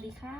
วัสดีค่ะ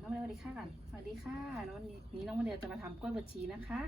น้องโมเดสวัสดีค่ะกันสวัสดีค่ะน้องนี้น้องโมเดลจะมาทำกล้วยบดชีนะคะ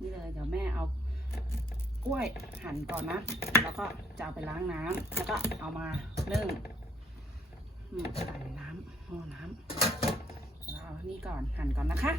นี่เลยเดี๋ยวแม่เอากล้วยหั่นก่อนนะ แล้วก็จะเอาไปล้างน้ำแล้วก็เอามานึ่งใส่น้ำหม้อน้ำแล้วเอานี่ก่อนหั่นก่อนนะคะ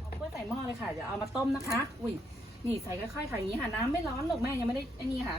เอากล้วยใส่หม้อเลยค่ะเดี๋ยวเอามาต้มนะคะ อุ้ยนี่ใส่ค่อยๆค่ะอย่างนี้ค่ะน้ำไม่ร้อนหรอกแม่ยังไม่ได้ไอ้นี่ค่ะ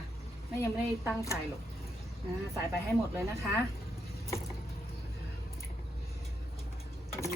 แม่ยังไม่ได้ตั้งไฟหรอกอ่าใส่ไปให้หมดเลยนะคะ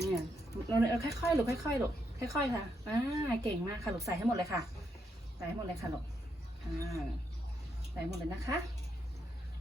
นี่เราเราค่อยๆลูกค่อยๆลูกค่อยๆค่ะอ่าเก่งมากค่ะลูกใส่ให้หมดเลยค่ะ ใส่ให้หมดเลยค่ะลูกอ่าใส่หมดเลยนะคะ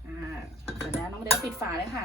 อ่าเสร็จแล้วน้องเดลปิดฝาเลยค่ะ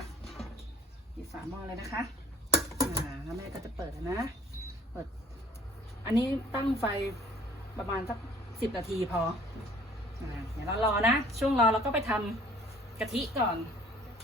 ปิดฝาหม้อเลยนะคะอ่าแล้วแม่ก็จะเปิดนะ เปิด อันนี้ตั้งไฟประมาณสักสิบนาทีพออ่าเดี๋ยวเรารอนะ ช่วงรอเราก็ไปทำกะทิก่อน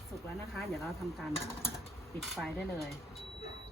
สุกแล้วนะคะ เดี๋ยวเราทำการปิดไฟได้เลย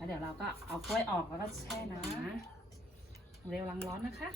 แล้วเดี๋ยวเราก็เอากล้วยออกแล้วก็แช่น้ำนะเร็วลังร้อนนะคะ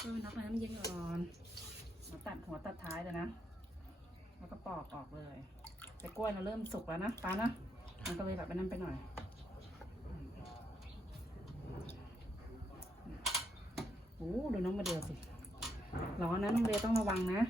กล้วยนักน้ำเย็นก่อนเราตัดหัวตัดท้ายเลยนะ แล้วก็ปอกออกเลย แต่กล้วยเราเริ่มสุกแล้วนะป้านะ มันก็เลยแบบไปนั่นไปหน่อยโอ้ดูน้องมาเดียวสิ ร้อนนะน้องเดียวต้องระวังนะ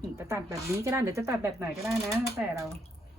อืมจะตัดแบบนี้ก็ได้เดี๋ยวจะตัดแบบไหนก็ได้นะแล้วแต่เรา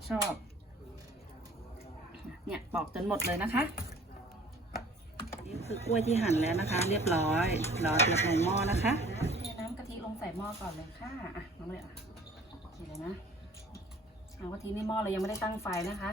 ชอบ เนี่ยปอกจนหมดเลยนะคะ นี่คือกล้วยที่หั่นแล้วนะคะ เรียบร้อยรอเตรียมลงหม้อนะคะเทน้ำกะทิลงใส่หม้อก่อนเลยค่ะอะน้องไม่ได้อะเทเลยนะเอากะทิในหม้อเรายังไม่ได้ตั้งไฟนะคะ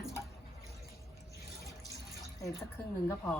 เทสักครึ่งหนึ่งก็พอ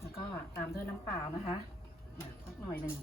แล้วก็ตามด้วยน้ำเปล่านะคะอะสักหน่อยหนึ่ง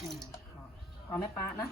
อืมพอพอแม่ปะนะ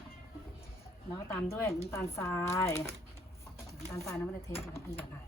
แล้วก็ตามด้วยน้ำตาลทรายน้ำตาลทรายน้ำมันจะเทสกับพี่ก่อนค่ะ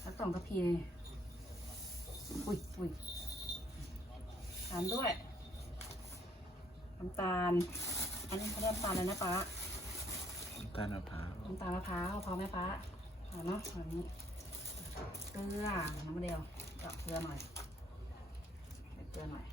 แล้วสองกระพีอุ้ยอุ้ยตามด้วยน้ำตาล อันนี้เขาเรียกน้ำตาลอะไรนะป้าน้ำตาลมะพร้าวน้ำตาลมะพร้าวพอไหมป้าเอาเนาะอันนี้เกลือน้ำมะเดียวเจาะเกลือหน่อยเกลือหน่อย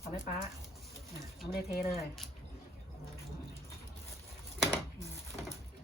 เอาไหม่ป้าอะน้ำเดเทเลย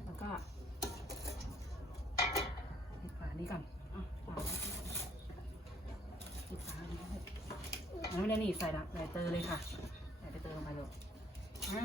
แล้วก็ปิดฝานี้ก่อนปิดฝานี้ให้น้ำเดนี่ใส่ละใส่เตยเลยค่ะ ใส่ไปเตยลงไปเลยอ่า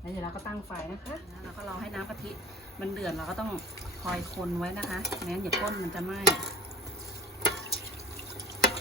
แล้วเดี๋ยวเราก็ตั้งไฟนะคะแล้วก็รอให้น้ำกะทิมันเดือดเราก็ต้องคอยคนไว้นะคะไม่งั้นเดี๋ยวก้นมันจะไหม้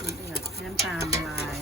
มันเดือดให้น้ำตาลละลาย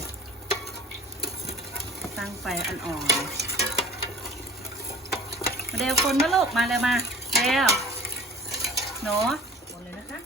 ตั้งไฟอ่อนๆมาเดวคนมาลูกมาเลยมาเดวหนูคนเลยนะคะ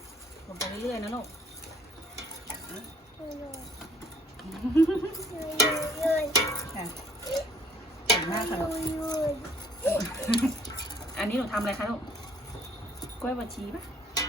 คนไปเรื่อยๆนะลูกค่ะเก่งมากค่ะลูกอันนี้หนูทำอะไรคะลูกกล้วยบวชชีปะ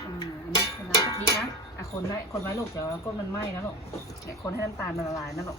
อ่าอันนี้คนน้ำกะทินะอะคนไว้คนไว้ลูกเดี๋ยวก้นมันไหม้นะลูกเนี่ยคนให้น้ำตาลมันละลายนะลูก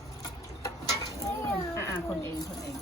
อะอะคนเองคนเอง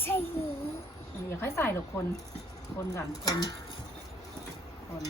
ใช่หรืออย่าค่อยใส่หรอกคน คนก่อนคน คน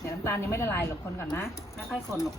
เดี๋ยวน้ำตาลยังไม่ละลายหรอกคนก่อนนะค่อยคนหรอก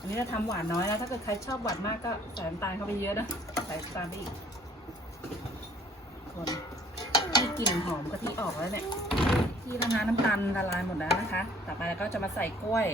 อันนี้เราทำหวานน้อยแล้วถ้าเกิดใครชอบหวานมากก็ใส่น้ำตาลเข้าไปเยอะนะใส่น้ำตาลไปอีก คนมีกลิ่นหอมกะทิออกแล้วเนี่ย นะคะน้ำตาลละลายหมดแล้วนะคะ ต่อไปเราก็จะมาใส่กล้วย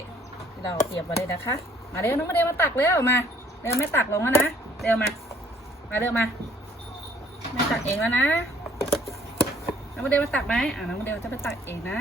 ที่เราเตรียมไว้เลยนะคะ มาเร็วน้องมาเร็วมาตักเร็วมา เร็วไม่ตักลงแล้วนะ เร็วมา มาเร็วมาแม่ตักเองแล้วนะ น้องโมเดลมาตักไหมอ่าน้องโมเดลจะไปตักเองนะ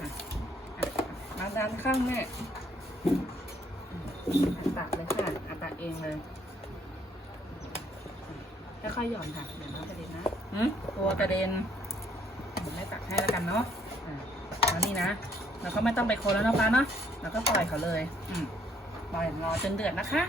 อะอะมาดันข้างแม่อะตักเลยค่ะอะตักเองเลยค่อยๆหย่อนค่ะ เดี๋ยวน้องกระเด็นนะหืมตัวกระเด็นแม่ตักให้แล้วกันเนาะอ่าแล้ว นี่นะเราก็ไม่ต้องไปคนแล้วเนาะป้าเนาะเราก็ปล่อยเขาเลยอืมปล่อยรอจนเดือดนะคะ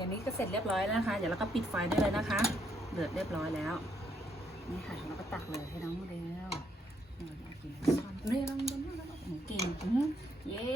อันนี้ก็เสร็จเรียบร้อยแล้วนะคะ เดี๋ยวเราก็ปิดไฟได้เลยนะคะ เดือดเรียบร้อยแล้ว นี่ค่ะเราก็ตักเลยให้น้องโมเดลนี่เรากินนี่ลองดูนะลองกินอื้อเย้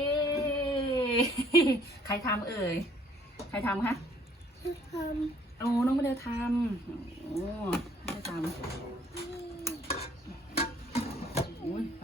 ใครทำเอ่ยใครทำคะทำโอ้น้องโมเดลทำโอ้ใครทำ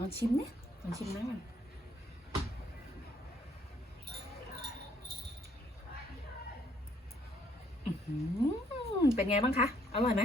อุ้ยลองชิมเนี่ยลองชิมน้ำมันอื้อหือเป็นไงบ้างคะ อร่อยไหม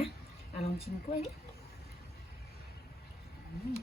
อะลองชิมกล้วยดิอืม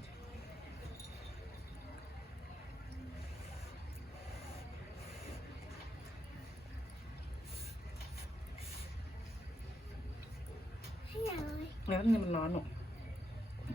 ให้หน่อยแล้วนี่มันร้อนหนู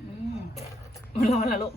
อืมมันร้อนเหรอลูก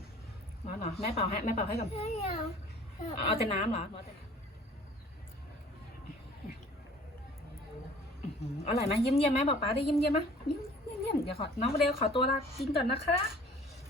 ร้อนเหรอแม่เป่าให้แม่เป่าให้ก่อนให้หน่อยเอาเอาแต่น้ำเหรอเอาแต่อื้อหืออร่อยไหมเยี่ยมเยี่ยมไหมบอกป้าได้เยี่ยมเยี่ยมไหมเยี่ยมเยี่ยมเยี่ยมเดี๋ยวขอน้องเร็วขอตัวลากินก่อนนะคะ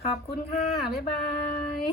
ขอบคุณค่ะ บ๊ายบาย